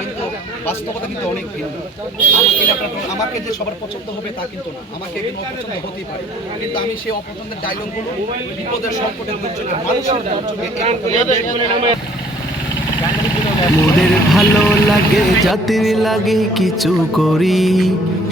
কিন্তু বাস্তবতা কিন্তু অনেক ভিন্ন। আমাকে যে সবার পছন্দ হবে তা কিন্তু না। আমাকে একদিন অপছন্দ হতেই পারে। কিন্তু আমি সেই অপছন্দের ডায়লগগুলো বিপদের সংকটের দুর্যোগে, মানুষের দুর্যোগে মোদের ভালো লাগে জাতির লাগে কিছু করি।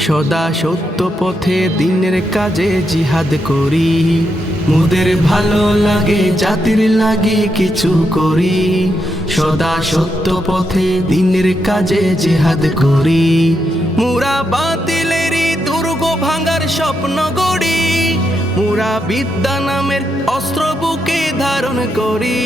সদা সত্য পথে দিনের কাজে জিহাদ করি। মোদের ভালো লাগে, জাতির লাগে কিছু করি। সদা সত্য পথে দিনের কাজে জেহাদ করি। মুরা বাতিলেরই দুর্গ ভাঙার স্বপ্ন গড়ি। মুরা বিদ্যা নামের অস্ত্র বুকে ধারণ করি।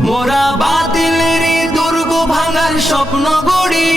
মোরা বাতিলের দুর্গ ভাঙার স্বপ্ন গড়ি।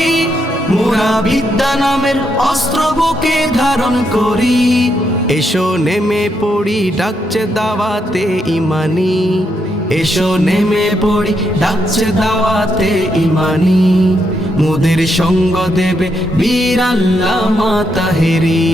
মোরা বিদ্যা নামের অস্ত্র বুকে ধারণ করি। এসো নেমে পড়ি, ডাকছে দাওয়াতে ইমানি। এসো নেমে পড়ি, ডাকছে দাওয়াতে ইমানি। মোদের সঙ্গ দেবে বীর আল্লামা তাহেরি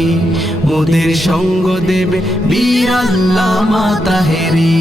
মোদের সঙ্গ দেবে বীর আল্লামা তাহেরি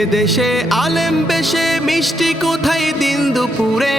এদেশে আলেম বেশে, মিষ্টি কোথায় দিন দুপুরে?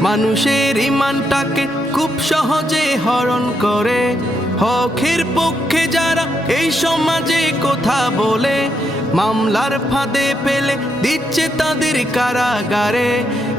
মানুষের ইমানটাকে খুব সহজে হরণ করে। হকের পক্ষে যারা এই সমাজে কথা বলে মামলার ফাঁদে পেলে দিচ্ছে তাদের কারাগারে।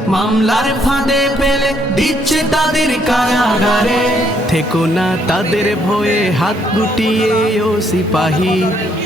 মামলার ফাঁদে পেলে দিচ্ছে তাদের কারাগারে। থেকো না তাদের ভয়ে হাত গুটিয়ে ও সিপাহী।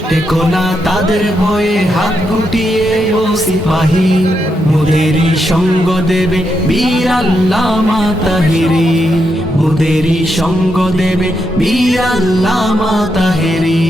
থেকো না তাদের ভয়ে হাত গুটিয়ে ও সিপাহী। মুদেরই সঙ্গ দেবে বীর আল্লামা তাহেরি মুদেরই সঙ্গ দেবে বীর আল্লামা তাহেরি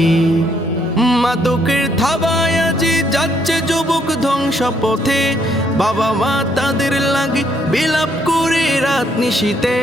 মাদকের থাবায় আজি যাচ্ছে যুবক ধ্বংস পথে বাবা মা তাদের লাগে বিলাপ করে রাত নিশীতে।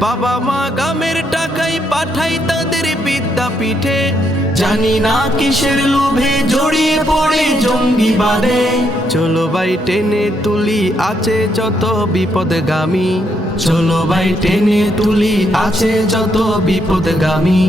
বাবা মা গামের টাকায় পাঠাই তাদের বিদ্যাপীঠে। জানি না কিসের লোভে জড়িয়ে পড়ে জঙ্গি বাদে। চলো ভাই টেনে তুলি, আছে যত বিপদগামী। চলো ভাই, টেনে তুলি, আছে যত বিপদগামী।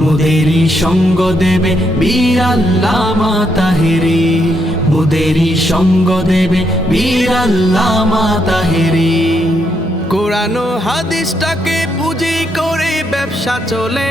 মুদেরই সঙ্গ দেবে বীর আল্লামা তাহেরি মুদেরই সঙ্গ দেবে বীর আল্লামা তাহেরি কোরআন হাদিসটাকে পুঁজি করে ব্যবসা চলে।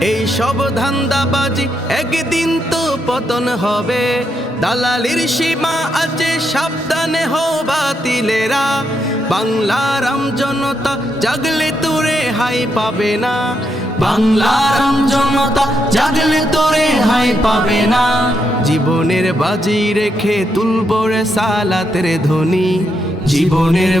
এই সব ধান্দাবাজি একদিন তো পতন হবে। দালালির সীমা আছে, সাবধানে হো বাতিলেরা। বাংলার জনতা জাগলে তোরে হাই পাবে না। বাংলার জনতা জাগলে তোরে হাই পাবে না। জীবনের বাজি রেখে তুলবরে সালাতের ধ্বনি। জীবনের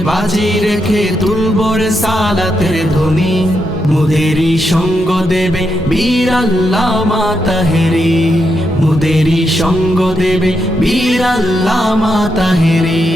বাজি রেখে তুলবর সালাতের ধ্বনি। মুদেরই সঙ্গ দেবে বীর আল্লামা তাহেরি মুদেরই সঙ্গ দেবে বীর আল্লামা তাহেরি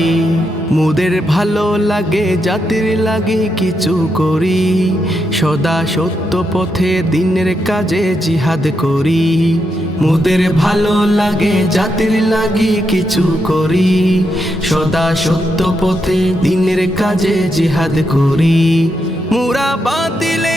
মুদের ভালো লাগে, জাতির লাগে কিছু করি। সদা সত্য পথে দিনের কাজে জিহাদ করি। মুদের ভালো লাগে, জাতির লাগে কিছু করি। সদা সত্য পথে দিনের কাজে জিহাদ করি। মুরা ভাঙার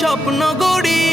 স্বপ্ন গড়ি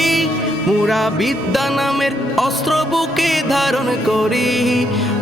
মুরা বিদ্যা নামের অস্ত্র বুকে ধারণ করি।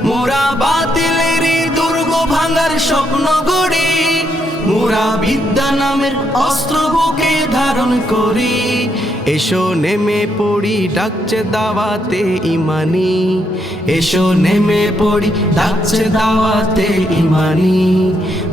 মুরা বাতিলেরই দুর্গ ভাঙার স্বপ্ন গড়ি মুরা বিদ্যা নামের অস্ত্র বুকে ধারণ করি। এসো নেমে পড়ি, ডাকছে দাওয়াতে ইমানি। এসো নেমে পড়ি, ডাকছে দাওয়াতে ইমানি।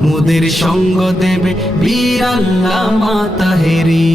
মুদের সঙ্গ দেবে বীর আল্লামা তাহেরি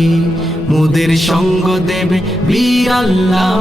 মুদের সঙ্গ দেবে বীর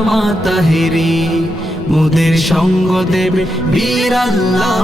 মাতা হেরি। মুদের সঙ্গ দেবে বীর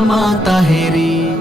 মাতা তাহেরি